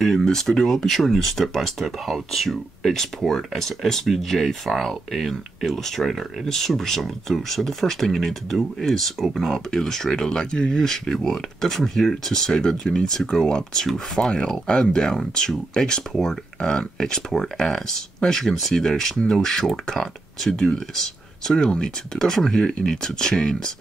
In this video, I'll be showing you step by step how to export as a SVG file in Illustrator. It is super simple to do. So the first thing you need to do is open up Illustrator like you usually would. Then from here to save it, you need to go up to File and down to Export and Export As. As you can see, there's no shortcut to do this. So you'll need to do that. From here, you need to change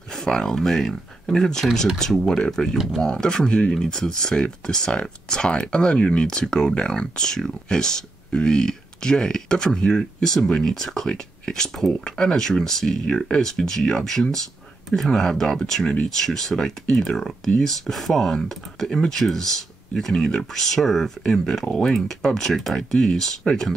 the file name and you can change it to whatever you want. Then from here you need to save the save type and then you need to go down to SVG. Then from here you simply need to click export and as you can see here SVG options you can have the opportunity to select either of these, the font, the images you can either preserve, embed a link, object IDs, or you can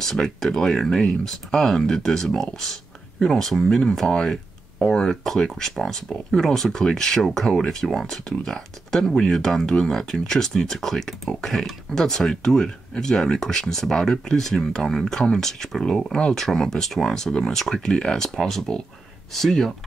select the layer names, and the decimals. You can also minify or click responsive. You can also click show code if you want to do that. Then when you're done doing that, you just need to click OK. That's how you do it. If you have any questions about it, please leave them down in the comment section below and I'll try my best to answer them as quickly as possible. See ya!